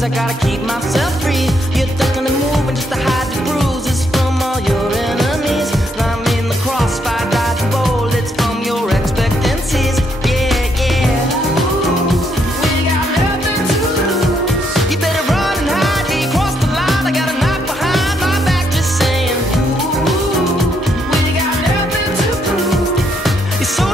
I gotta keep myself.